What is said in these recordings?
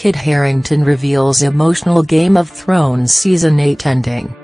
Kit Harington reveals emotional Game of Thrones Season 8 ending.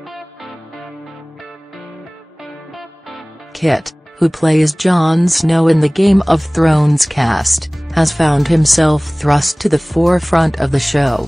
Kit, who plays Jon Snow in the Game of Thrones cast, has found himself thrust to the forefront of the show.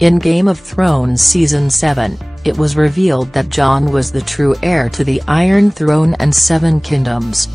In Game of Thrones Season 7, it was revealed that Jon was the true heir to the Iron Throne and Seven Kingdoms.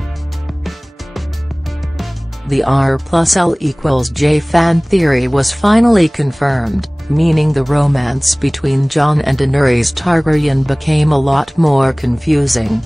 The R plus L equals J fan theory was finally confirmed, meaning the romance between Jon and Daenerys Targaryen became a lot more confusing.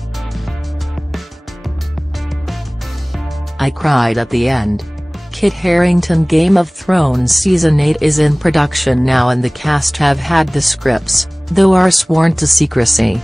I cried at the end. Kit Harington Game of Thrones Season 8 is in production now and the cast have had the scripts, though are sworn to secrecy.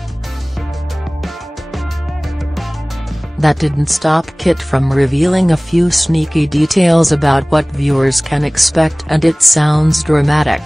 That didn't stop Kit from revealing a few sneaky details about what viewers can expect and it sounds dramatic.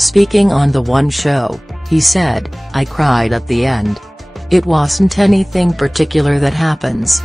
Speaking on The One Show, he said, I cried at the end. It wasn't anything particular that happens.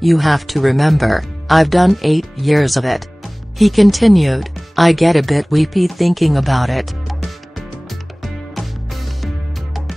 You have to remember, I've done 8 years of it. He continued, I get a bit weepy thinking about it.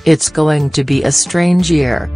It's going to be a strange year.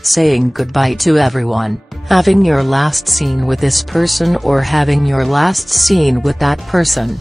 Saying goodbye to everyone, having your last scene with this person or having your last scene with that person.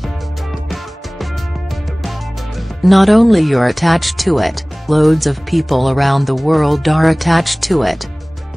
Not only you're attached to it, loads of people around the world are attached to it.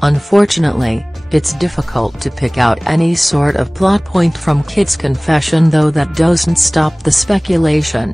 Unfortunately, it's difficult to pick out any sort of plot point from Kit's confession though that doesn't stop the speculation.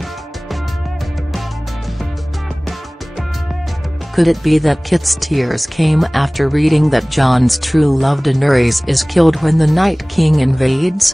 Could it be that Kit's tears came after reading that Jon's true love Daenerys is killed when the Night King invades?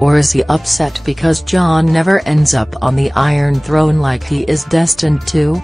Or is he upset because Jon never ends up on the Iron Throne like he is destined to?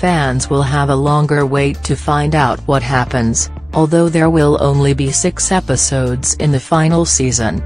Fans will have a longer wait to find out what happens, although there will only be six episodes in the final season.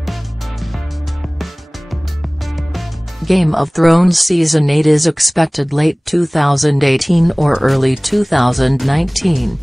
Game of Thrones Season 8 is expected late 2018 or early 2019.